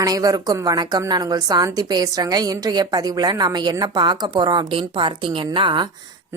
அனைவருக்கும் வணக்கம். நான் உங்கள் சாந்தி பேசுறேங்க. இன்றைய பதிவுல நாம என்ன பார்க்க போறோம் அப்படின்னு பார்த்தீங்கன்னா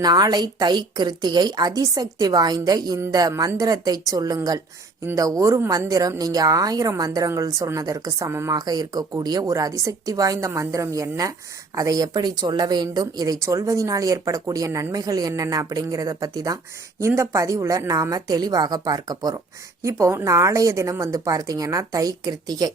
நாளை தை கிருத்திகை அதிசக்தி வாய்ந்த இந்த மந்திரத்தை சொல்லுங்கள். இந்த ஒரு மந்திரம் நீங்க ஆயிரம் மந்திரங்கள் சொன்னதற்கு சமமாக இருக்கக்கூடிய ஒரு அதிசக்தி வாய்ந்த மந்திரம் என்ன? அதை எப்படி சொல்ல வேண்டும்? இதை சொல்வதனால் ஏற்படக்கூடிய நன்மைகள் என்னென்ன அப்படிங்கிறத பத்தி தான் இந்த பதிவுல நாம தெளிவாக பார்க்க போறோம். இப்போ நாளைய தினம் வந்து பார்த்தீங்கன்னா தை கிருத்திகை.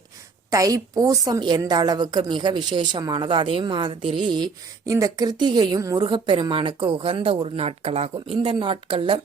தைப்பூசம் எந்த அளவுக்கு மிக விசேஷமானதோ அதே மாதிரி இந்த கிருத்திகையும் முருகப்பெருமானுக்கு உகந்த ஒரு நாட்களாகும். இந்த நாட்களில்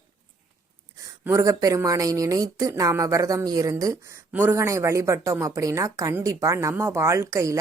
முருகப்பெருமானை நினைத்து நாம விரதம் இருந்து முருகனை வழிபட்டோம் அப்படின்னா கண்டிப்பா நம்ம வாழ்க்கையில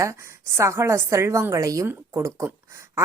சகல செல்வங்களையும் கொடுக்கும்.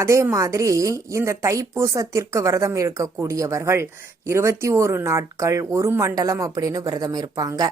அதே மாதிரி இந்த தைப்பூசத்திற்கு விரதம் இருக்கக்கூடியவர்கள் இருபத்தி ஒரு நாட்கள் ஒரு மண்டலம் அப்படின்னு விரதம் இருப்பாங்க.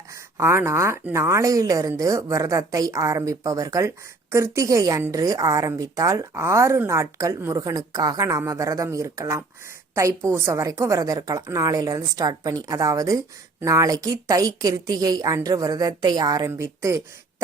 ஆனா நாளையிலிருந்து விரதத்தை ஆரம்பிப்பவர்கள் கிருத்திகை அன்று ஆரம்பித்தால் ஆறு நாட்கள் முருகனுக்காக நாம விரதம் இருக்கலாம். தைப்பூசம் வரைக்கும் விரதம் இருக்கலாம். நாளையிலிருந்து ஸ்டார்ட் பண்ணி அதாவது நாளைக்கு தை கிருத்திகை அன்று விரதத்தை ஆரம்பித்து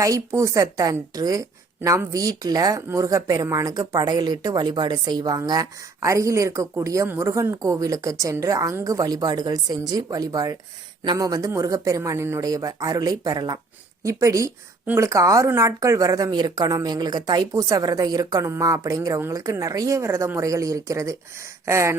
தைப்பூசத்தன்று நம் வீட்டில் முருகப்பெருமானுக்கு படையலிட்டு வழிபாடு செய்வாங்க. அருகில் இருக்கக்கூடிய முருகன் கோவிலுக்கு சென்று அங்கு வழிபாடுகள் செஞ்சு வழிபாடு நம்ம வந்து முருகப்பெருமானினுடைய அருளை பெறலாம். இப்படி உங்களுக்கு ஆறு நாட்கள் விரதம் இருக்கணும் எங்களுக்கு தைப்பூச விரதம் இருக்கணுமா அப்படிங்கிறவங்களுக்கு நிறைய விரத முறைகள் இருக்கிறது.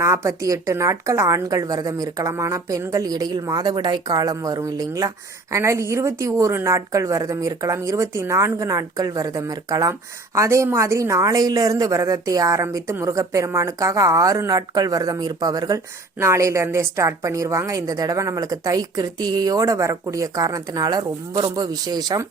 நாற்பத்தி எட்டு நாட்கள் ஆண்கள் விரதம் இருக்கலாம். ஆனால் பெண்கள் இடையில் மாதவிடாய் காலம் வரும் இல்லைங்களா? அதனால் இருபத்தி ஓரு நாட்கள் விரதம் இருக்கலாம் இருபத்தி நான்கு நாட்கள் விரதம் இருக்கலாம். அதே மாதிரி நாளையிலிருந்து விரதத்தை ஆரம்பித்து முருகப்பெருமானுக்காக ஆறு நாட்கள் விரதம் இருப்பவர்கள் நாளையிலிருந்தே ஸ்டார்ட் பண்ணிடுவாங்க இந்த தடவை நம்மளுக்கு தை கிருத்திகையோடு வரக்கூடிய காரணத்தினால ரொம்ப ரொம்ப விசேஷம்.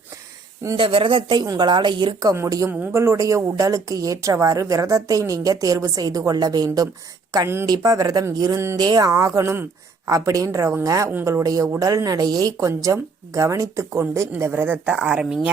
இந்த விரதத்தை உங்களால் இருக்க முடியும். உங்களுடைய உடலுக்கு ஏற்றவாறு விரதத்தை நீங்க தேர்வு செய்து கொள்ள வேண்டும். கண்டிப்பா விரதம் இருந்தே ஆகணும் அப்படின்றவங்க உங்களுடைய உடல்நிலையை கொஞ்சம் கவனித்து கொண்டு இந்த விரதத்தை ஆரம்பிங்க.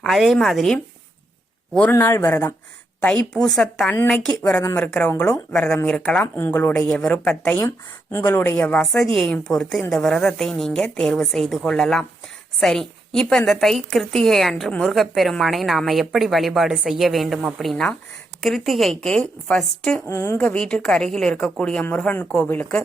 அதே மாதிரி ஒரு நாள் விரதம். தைப்பூச தன்னைக்கு விரதம் இருக்கிறவங்களும் விரதம் இருக்கலாம். உங்களுடைய விருப்பத்தையும் உங்களுடைய வசதியையும் பொறுத்து இந்த விரதத்தை நீங்க தேர்வு செய்து கொள்ளலாம். சரி இப்போ இந்த தை கிருத்திகை அன்று முருகப்பெருமானை நாம் எப்படி வழிபாடு செய்ய வேண்டும் அப்படின்னா கிருத்திகைக்கு ஃபஸ்ட்டு உங்கள் வீட்டுக்கு அருகில் இருக்கக்கூடிய முருகன் கோவிலுக்கு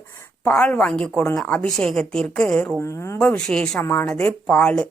பால் வாங்கி கொடுங்க. அபிஷேகத்திற்கு ரொம்ப விசேஷமானது பால்.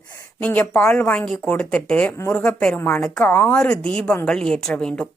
நீங்கள் பால் வாங்கி கொடுத்துட்டு முருகப்பெருமானுக்கு ஆறு தீபங்கள் ஏற்ற வேண்டும்.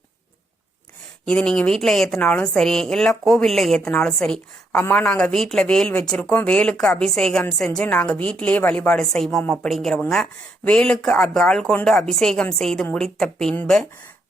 இது நீங்கள் வீட்டில் ஏற்றினாலும் சரி இல்லை கோவிலில் ஏற்றினாலும் சரி அம்மா நாங்கள் வீட்டில் வேல் வச்சுருக்கோம் வேலுக்கு அபிஷேகம் செஞ்சு நாங்கள் வீட்டிலேயே வழிபாடு செய்வோம் அப்படிங்கிறவங்க வேலுக்கு பால் கொண்டு அபிஷேகம் செய்து முடித்த பின்பு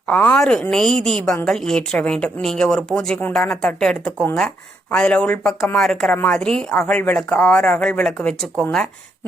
ஆறு நெய் தீபங்கள் ஏற்ற வேண்டும். நீங்கள் ஒரு பூஜைக்கு உண்டான தட்டு எடுத்துக்கோங்க. அதில் உள்பக்கமாக இருக்கிற மாதிரி அகல் விளக்கு ஆறு அகல் விளக்கு வச்சுக்கோங்க.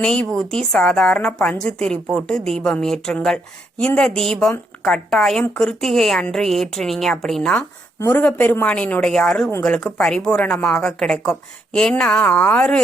நெய் ஊற்றி சாதாரண பஞ்சு திரி போட்டு தீபம் ஏற்றுங்கள். இந்த தீபம் கட்டாயம் கிருத்திகை அன்று ஏற்றினீங்க அப்படின்னா முருகப்பெருமானினுடைய அருள் உங்களுக்கு பரிபூரணமாக கிடைக்கும். ஏன்னா ஆறு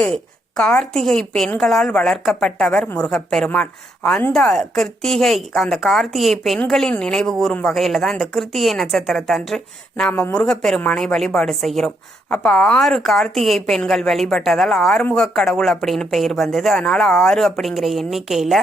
கார்த்திகை பெண்களால் வளர்க்கப்பட்டவர் முருகப்பெருமான். அந்த கிருத்திகை அந்த கார்த்திகை பெண்களின் நினைவு கூறும் வகையில் தான் இந்த கிருத்திகை நட்சத்திரத்தன்று நாம் முருகப்பெருமானை வழிபாடு செய்கிறோம். அப்போ ஆறு கார்த்திகை பெண்கள் வழிபட்டதால் ஆறுமுக கடவுள் அப்படின்னு பெயர் வந்தது. அதனால் ஆறு அப்படிங்கிற எண்ணிக்கையில்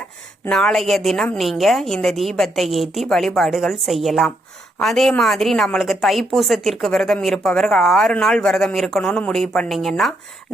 நாளைய தினம் நீங்கள் இந்த தீபத்தை ஏற்றி வழிபாடுகள் செய்யலாம். அதே மாதிரி நம்மளுக்கு தைப்பூசத்திற்கு விரதம் இருப்பவர்கள் ஆறு நாள் விரதம் இருக்கணும்னு முடிவு பண்ணிங்கன்னா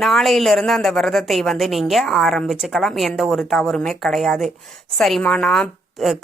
நாளையிலிருந்து அந்த விரதத்தை வந்து நீங்கள் ஆரம்பிச்சுக்கலாம். எந்த ஒரு தவறுமே கிடையாது. சரிம்மா நான்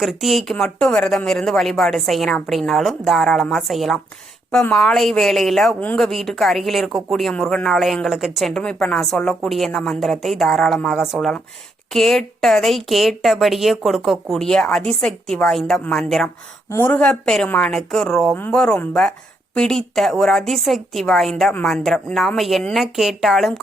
கிருத்தியைக்கு மட்டும் விரதம் இருந்து வழிபாடு செய்யணும் அப்படின்னாலும் தாராளமாக செய்யலாம். இப்போ மாலை வேளையில் உங்கள் வீட்டுக்கு அருகில் இருக்கக்கூடிய முருகன் ஆலயங்களுக்கு சென்றும் இப்போ நான் சொல்லக்கூடிய இந்த மந்திரத்தை தாராளமாக சொல்லலாம். கேட்டதை கேட்டபடியே கொடுக்கக்கூடிய அதிசக்தி வாய்ந்த மந்திரம். முருகப்பெருமானுக்கு ரொம்ப ரொம்ப பிடித்த ஒரு அதிசக்தி வாய்ந்த மந்திரம். நாம என்ன கேட்டாலும்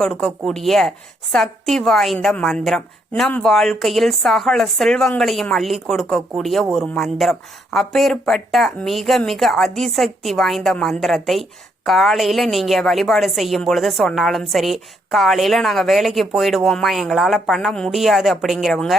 கொடுக்கக்கூடிய சக்தி வாய்ந்த மந்திரம். நம் வாழ்க்கையில் சகல செல்வங்களையும் அள்ளி கொடுக்கக்கூடிய ஒரு மந்திரம். அப்பேற்பட்ட மிக மிக அதிசக்தி வாய்ந்த மந்திரத்தை காலையில் நீங்கள் வழிபாடு செய்யும் பொழுது சொன்னாலும் சரி காலையில் நாங்கள் வேலைக்கு போயிடுவோமா எங்களால் பண்ண முடியாது அப்படிங்கிறவங்க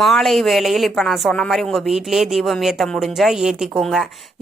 மாலை வேளையில் இப்போ நான் சொன்ன மாதிரி உங்கள் வீட்டிலேயே தீபம் ஏற்ற முடிஞ்சால் ஏற்றிக்கோங்க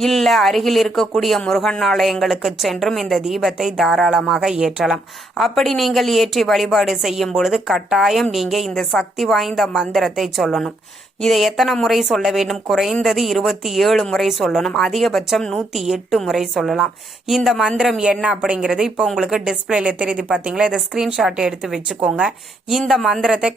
இல்லை அருகில் இருக்கக்கூடிய முருகன் ஆலயங்களுக்கு சென்றும் இந்த தீபத்தை தாராளமாக ஏற்றலாம். அப்படி நீங்கள் ஏற்றி வழிபாடு செய்யும் பொழுது கட்டாயம் நீங்கள் இந்த சக்தி வாய்ந்த மந்திரத்தை சொல்லணும். இதை எத்தனை முறை சொல்ல வேண்டும்? குறைந்தது இருபத்தி ஏழு முறை சொல்லணும். அதிகபட்சம் நூற்றி எட்டு முறை சொல்லலாம். இந்த மந்திரம் என்ன அப்படிங்கிறது இப்போ உங்களுக்கு டிஸ்பிளேல தெரியுது பார்த்தீங்களா இதை ஸ்க்ரீன்ஷாட் எடுத்து வச்சுக்கோங்க. இந்த மந்திரத்தை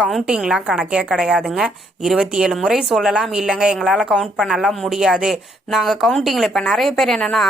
கவுண்டிங்லாம் கணக்கே கிடையாதுங்க. இருபத்தி ஏழு முறை சொல்லலாம். இல்லைங்க எங்களால் கவுண்ட் பண்ணலாம் முடியாது. நாங்கள் கவுண்டிங்கில் இப்போ நிறைய பேர் என்னென்னா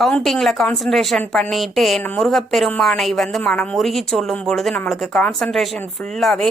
கவுண்டிங்கில் கான்சன்ட்ரேஷன் பண்ணிட்டு இந்த முருகப்பெருமானை வந்து மனமுருகி சொல்லும் பொழுது நம்மளுக்கு கான்சன்ட்ரேஷன் ஃபுல்லாகவே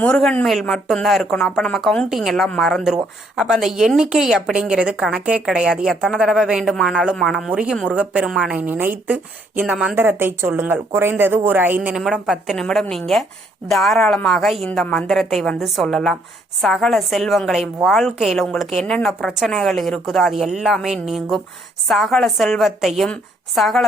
முருகன் மேல் மட்டும்தான் இருக்கணும். அப்போ நம்ம கவுண்டிங் எல்லாம் மறந்துடுவோம் அப்போ அந்த எண்ணிக்கை அப்படிங்கிறது கணக்கே கிடையாது. எத்தனை தடவை வேண்டுமானாலும் மனமுருகி முருகப்பெருமானை நினைத்து இந்த மந்திரத்தை சொல்லுங்கள். குறைந்தது ஒரு ஐந்து நிமிடம் பத்து நிமிடம் நீங்கள் தாராளமாக இந்த மந்திரத்தை வந்து சொல்லலாம். சகல செல்வங்களையும் வாழ்க்கையில் உங்களுக்கு என்னென்ன பிரச்சனைகள் இருக்குதோ அது எல்லாமே நீங்கும். சகல செல்வத்தை செல்வத்தையும் சகல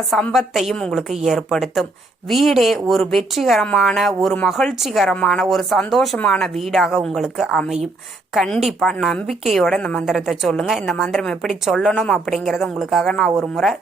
சம்பத்தையும் உங்களுக்கு ஏற்படுத்தும். வீடே ஒரு வெற்றிகரமான ஒரு மகிழ்ச்சிகரமான ஒரு சந்தோஷமான வீடாக உங்களுக்கு அமையும். கண்டிப்பா நம்பிக்கையோட இந்த மந்திரத்தை சொல்லுங்க. இந்த மந்திரம் எப்படி சொல்லணும் அப்படிங்கறத உங்களுக்காக நான் ஒரு முறை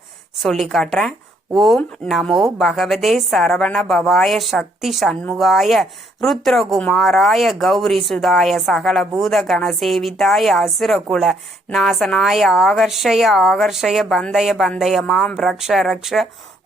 சொல்லி காட்டுறேன். ஓம் நமோ பகவதே சரவண பவாய சக்தி சண்முகாய ருத்ரகுமாராய கௌரி சுதாய சகல பூத கணசேவிதாய அசுரகுல நாசனாய ஆகர்ஷய ஆகர்ஷய பந்தய பந்தய மாம் ரக்ஷ ரக்ஷ.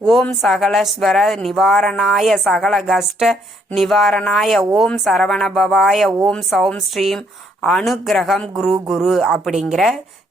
ஓம் சகலஸ்வர நிவாரணாய சகல கஷ்ட நிவாரணாய ஓம் சரவணபவாய ஓம் சௌம் ஸ்ரீம் அனுகிரகம் குரு குரு அப்படிங்கிற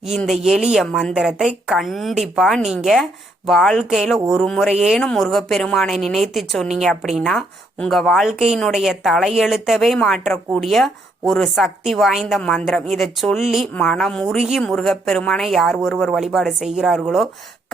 இந்த எளிய மந்திரத்தை கண்டிப்பாக நீங்கள் வாழ்க்கையில் ஒரு முறையேனும் முருகப்பெருமானை நினைத்து சொன்னீங்க அப்படின்னா உங்கள் வாழ்க்கையினுடைய தலையெழுத்தவே மாற்றக்கூடிய ஒரு சக்தி வாய்ந்த மந்திரம். இதை சொல்லி மனமுருகி முருகப்பெருமானை யார் ஒருவர் வழிபாடு செய்கிறார்களோ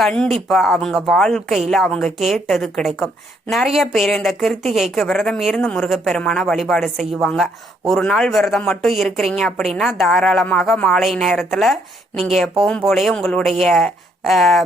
கண்டிப்பாக அவங்க வாழ்க்கையில் அவங்க கேட்டது கிடைக்கும். நிறைய பேர் இந்த கிருத்திகைக்கு விரதம் இருந்து முருகப்பெருமானை வழிபாடு செய்வாங்க. ஒரு நாள் விரதம் மட்டும் இருக்கிறீங்க அப்படின்னா தாராளமாக மாலை நேரத்தில் நீங்கள் எப்பவும் போலயே உங்களுடைய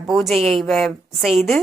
பூஜையை செய்து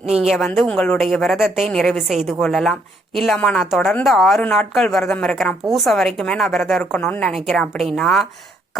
நீங்கள் வந்து உங்களுடைய விரதத்தை நிறைவு செய்து கொள்ளலாம். இல்லைம்மா நான் தொடர்ந்து ஆறு நாட்கள் விரதம் இருக்கிறேன். பூசை வரைக்குமே நான் விரதம் இருக்கணும்னு நினைக்கிறேன். அப்படின்னா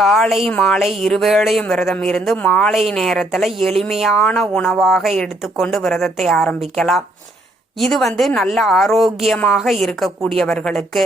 காலை மாலை இருவேளையும் விரதம் இருந்து மாலை நேரத்தில் எளிமையான உணவாக எடுத்துக்கொண்டு விரதத்தை ஆரம்பிக்கலாம். இது வந்து நல்ல ஆரோக்கியமாக இருக்கக்கூடியவர்களுக்கு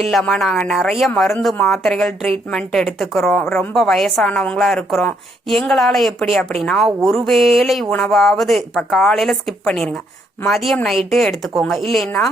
இல்லைம்மா நாங்கள் நிறைய மருந்து மாத்திரைகள் ட்ரீட்மெண்ட் எடுத்துக்கிறோம். ரொம்ப வயசானவங்களாக இருக்கிறோம். எங்களால் எப்படி அப்படின்னா ஒருவேளை உணவாவது இப்போ காலையில் ஸ்கிப் பண்ணிடுங்க மதியம் நைட்டு எடுத்துக்கோங்க. இல்லைன்னா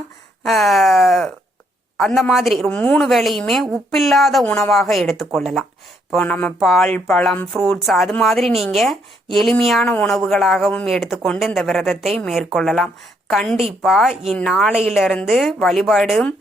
அந்த மாதிரி மூணு வேளையுமே உப்பில்லாத உணவாக எடுத்துக்கொள்ளலாம். இப்போ நம்ம பால் பழம் ஃப்ரூட்ஸ் அது மாதிரி நீங்கள் எளிமையான உணவுகளாகவும் எடுத்துக்கொண்டு இந்த விரதத்தை மேற்கொள்ளலாம். கண்டிப்பாக இந்நாளையிலிருந்து வழிபாடும்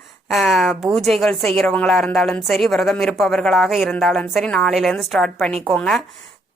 பூஜைகள் செய்கிறவங்களா இருந்தாலும் சரி விரதம் இருப்பவர்களாக இருந்தாலும் சரி நாளையிலேருந்து ஸ்டார்ட் பண்ணிக்கோங்க.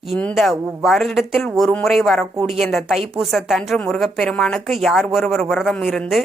இந்த வருடத்தில் ஒரு முறை வரக்கூடிய இந்த தைப்பூசத்தன்று முருகப்பெருமானுக்கு யார் ஒருவர் விரதம் இருந்து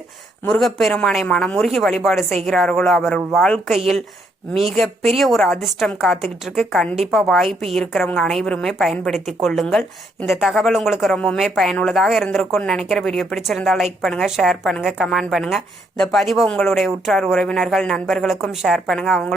முருகப்பெருமானை மனமுருகி வழிபாடு செய்கிறார்களோ அவர் வாழ்க்கையில் மிகப்பெரிய ஒரு அதிர்ஷ்டம் காத்துக்கிட்டு இருக்கு கண்டிப்பாக வாய்ப்பு இருக்கிறவங்க அனைவருமே பயன்படுத்தி கொள்ளுங்கள். இந்த தகவல் உங்களுக்கு ரொம்பவுமே பயனுள்ளதாக இருந்திருக்கும்னு நினைக்கிற வீடியோ பிடிச்சிருந்தா லைக் பண்ணுங்கள் ஷேர் பண்ணுங்கள் கமெண்ட் பண்ணுங்கள் இந்த பதிவை உங்களுடைய உற்றார் உறவினர்கள் நண்பர்களுக்கும் ஷேர் பண்ணுங்கள் அவங்க